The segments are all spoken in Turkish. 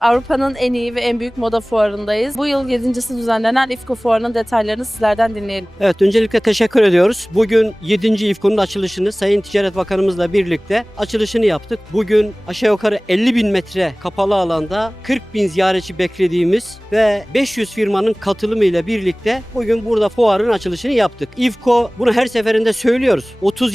Avrupa'nın en iyi ve en büyük moda fuarındayız. Bu yıl 7.si düzenlenen İFKO fuarının detaylarını sizlerden dinleyelim. Evet öncelikle teşekkür ediyoruz. Bugün 7. İFKO'nun açılışını Sayın Ticaret Bakanımızla birlikte açılışını yaptık. Bugün aşağı yukarı 50 bin metre kapalı alanda 40 bin ziyaretçi beklediğimiz ve 500 firmanın katılımıyla birlikte bugün burada fuarın açılışını yaptık. İFKO bunu her seferinde söylüyoruz. 30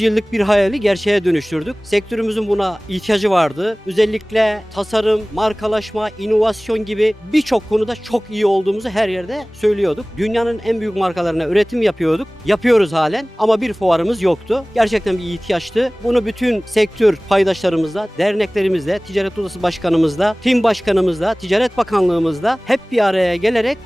yıllık bir hayali gerçeğe dönüştürdük. Sektörümüzün buna ihtiyacı vardı. Özellikle tasarım, markalaşma, inovasyon gibi birçok konuda çok iyi olduğumuzu her yerde söylüyorduk. Dünyanın en büyük markalarına üretim yapıyorduk. Yapıyoruz halen ama bir fuarımız yoktu. Gerçekten bir ihtiyaçtı. Bunu bütün sektör paydaşlarımızla, derneklerimizle, Ticaret Odası Başkanımızla, Tim Başkanımızla, Ticaret Bakanlığımızla hep bir araya gelerek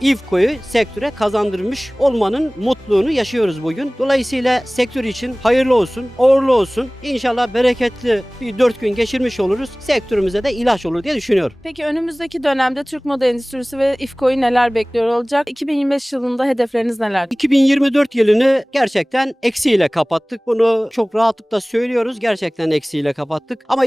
İFKO'yu sektöre kazandırmış olmanın mutluluğunu yaşıyoruz bugün. Dolayısıyla sektör için hayırlı olsun, uğurlu olsun. İnşallah bereketli bir dört gün geçirmiş oluruz. Sektörümüze de ilaç olur diye düşünüyorum. Peki önümüzdeki dönemde Türk moda endüstrisi ve İFKO'yu neler bekliyor olacak? 2025 yılında hedefleriniz neler? 2024 yılını gerçekten eksiyle kapattık. Bunu çok rahatlıkla söylüyoruz. Gerçekten eksiyle kapattık. Ama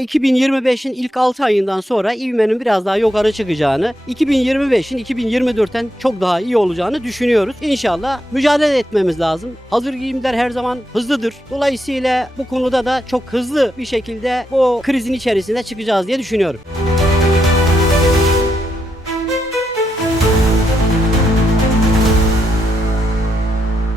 2025'in ilk 6 ayından sonra ivmenin biraz daha yukarı çıkacağını, 2025'in 2024'ten çok daha iyi olacağını düşünüyoruz. İnşallah mücadele etmemiz lazım. Hazır giyimler her zaman hızlıdır. Dolayısıyla bu konuda da çok hızlı bir şekilde bu krizin içerisinde çıkacağız diye düşünüyorum.